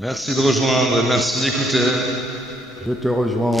Merci de rejoindre, merci d'écouter. Je te rejoins.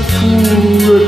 Ça fout le.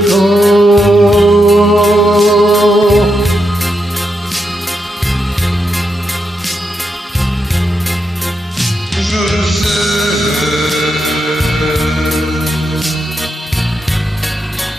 Je sais,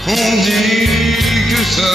on dit que ça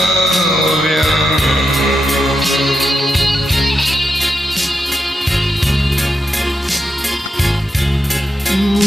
revient.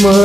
ma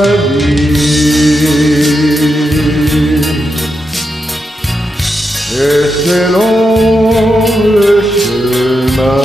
ese longe chemin.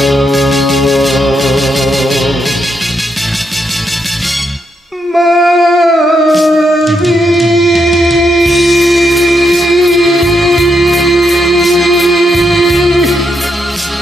Ma vie,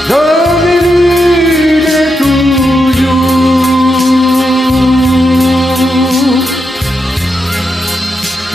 comme toujours.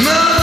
Ma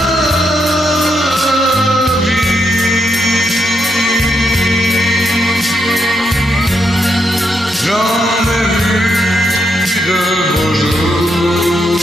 de beaux jours.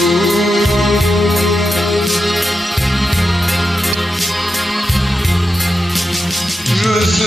Je sais,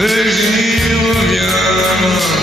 et j'y reviens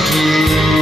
toujours.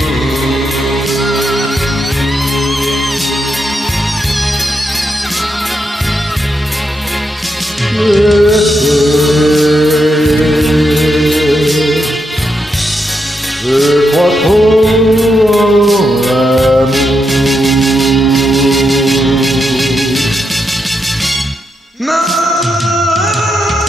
Je